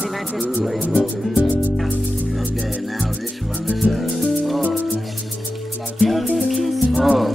Okay, now this one is uh, oh, oh.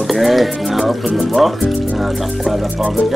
Okay, now open the box. À, đọc qua là con với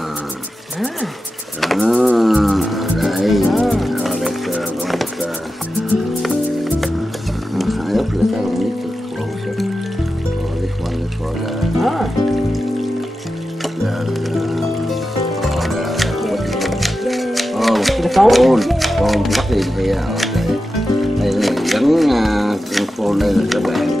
dẫn uh, cô phone là các bạn.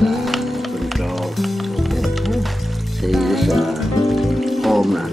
Là control okay. see this uh, home nè.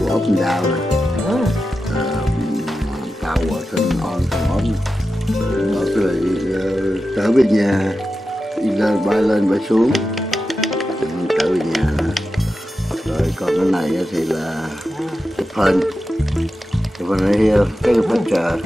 Go up and down nè power turn on turn off đó rồi uh, trở về nhà đi lên bay lên bay xuống. Ừ, trở về nhà. Rồi còn cái này thì là chụp hình chụp hình ở here cái picture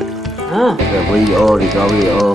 cái video thì có video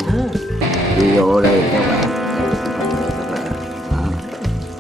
video đây các bạn đây là cái phần này các bạn. Đó.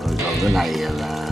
rồi còn cái này là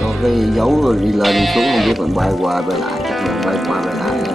có cái dấu rồi đi lên đi xuống không biết bạn bay qua bay lại chắc là bay qua bay lại đó,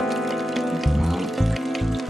đó.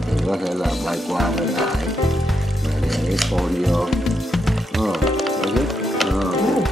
thì có thể là bay qua bay lại. Và để cái phone vô. Oh, is it? Oh.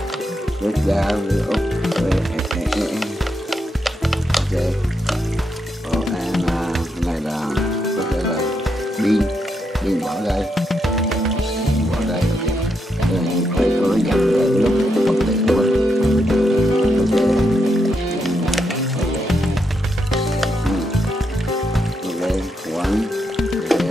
Look down, up,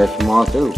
very small too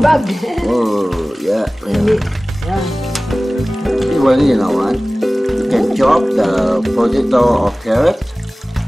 Bug. oh yeah, yeah. yeah. You know what? You can chop the potato or carrot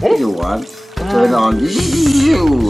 if you want. Turn on, and,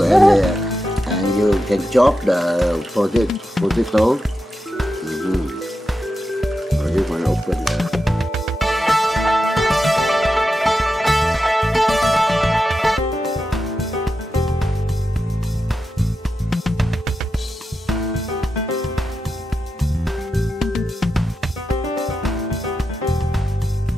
uh, and you can chop the potato. potato. Mm-hmm. Oh, this one open. there.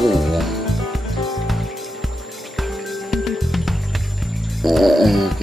Ờ, ờ, mình tháo cái ok.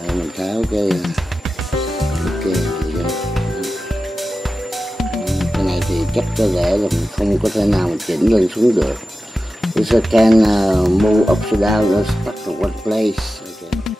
À, mình tháo cái ok cái này thì chắc có lẽ là mình không có thể nào mình chỉnh lên xuống được. It's a can uh, ờ, move upside down or stuck in one place. Okay,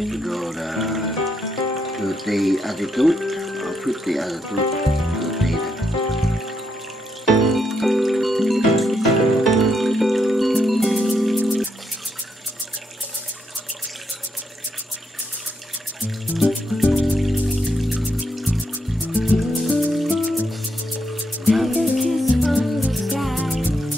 You go the to the altitude or put the altitude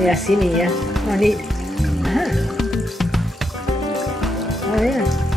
Yeah, sini, yeah. Oh, neat. Uh-huh. Oh, yeah. Yeah.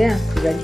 Yeah. Good.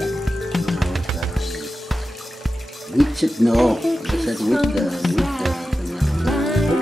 With signal. I said the,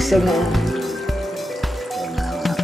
signal. Rồi nào hạt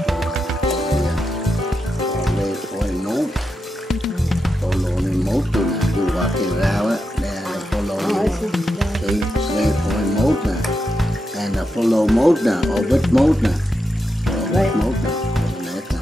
Lê phôi mốt Follow lên mốt tôi nè Dù vào tiền rau á Nè là follow I lên see. Thì lê phôi mốt nè And là follow mode nè Orbit mode Right. mode Orbit nè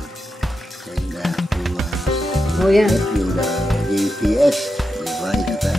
Thì là tôi Oh, yeah. give you the GPS right at that.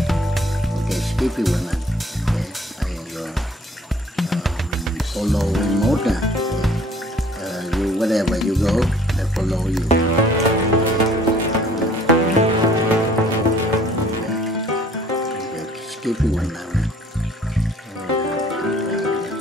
Okay, skip it follow remote now. Uh, you whatever you go, they follow you. Okay, skip it one now.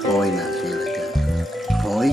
Boy now, see like that. Boy,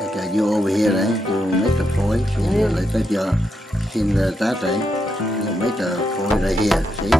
like that. You over here, eh? You make the boy. See, Yeah. like that. You in the that, eh? You make the boy right here. See,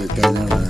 you can uh,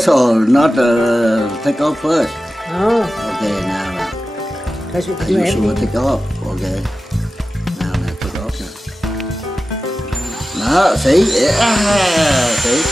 first or not uh, take off first? Oh, Okay, now, what Are you have. sure take off? Okay. Now, now, take off now. Đó, see? Yeah, see?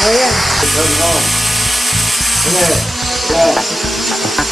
Oh, yeah. Turn home. Come here. Yeah.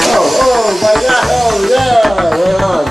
Oh, oh my God. Oh, yeah. Yeah.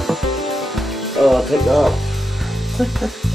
Oh, take off.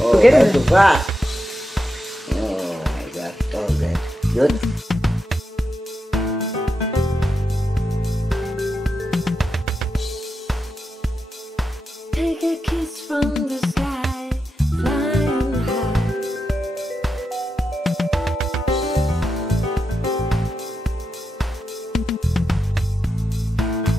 Oh, Forget that's it. fast. Oh, my God. Okay. Good.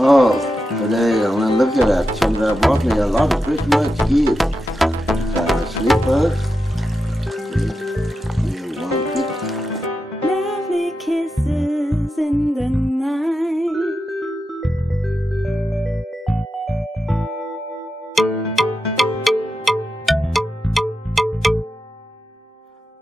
Oh, today I'm going to look at that. Somebody bought me a lot of Christmas gifts. Uh, slippers. You want it? Lovely kisses in the night.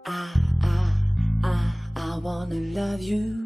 Ah, ah, ah, I wanna love you.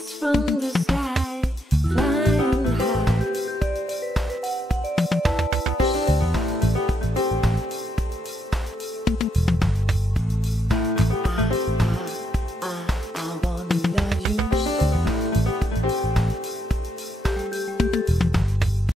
from the